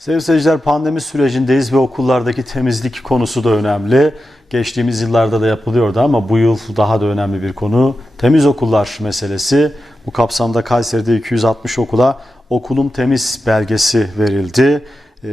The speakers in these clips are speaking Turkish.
Sevgili seyirciler pandemi sürecindeyiz ve okullardaki temizlik konusu da önemli. Geçtiğimiz yıllarda da yapılıyordu ama bu yıl daha da önemli bir konu. Temiz okullar meselesi. Bu kapsamda Kayseri'de 260 okula okulum temiz belgesi verildi. Ee,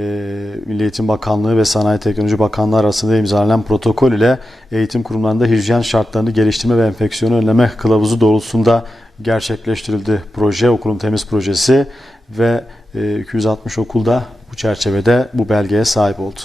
Milli Eğitim Bakanlığı ve Sanayi Teknoloji Bakanlığı arasında imzalanan protokol ile eğitim kurumlarında hijyen şartlarını geliştirme ve enfeksiyonu önleme kılavuzu doğrultusunda gerçekleştirildi proje, okulum temiz projesi ve e, 260 okulda bu çerçevede bu belgeye sahip oldu.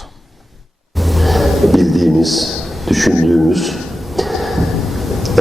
bildiğimiz, düşündüğümüz,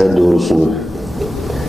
en doğrusunu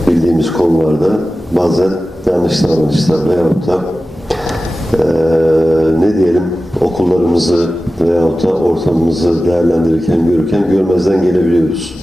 bildiğimiz konularda bazen yanlış davranışlar veyahut da diyelim okullarımızı veyahut da ortamımızı değerlendirirken, görürken görmezden gelebiliyoruz.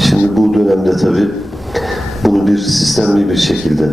Şimdi bu dönemde tabii bunu bir sistemli bir şekilde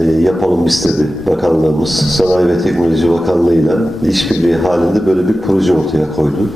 e, yapalım istedi bakanlığımız. Sanayi ve Teknoloji Bakanlığı ile işbirliği halinde böyle bir proje ortaya koydu.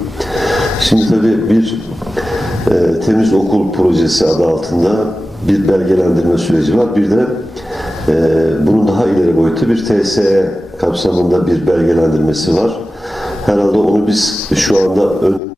Şimdi tabii bir e, temiz okul projesi adı altında bir belgelendirme süreci var. Bir de e, bunun daha ileri boyutu bir TSE kapsamında bir belgelendirmesi var. Herhalde onu biz şu anda ön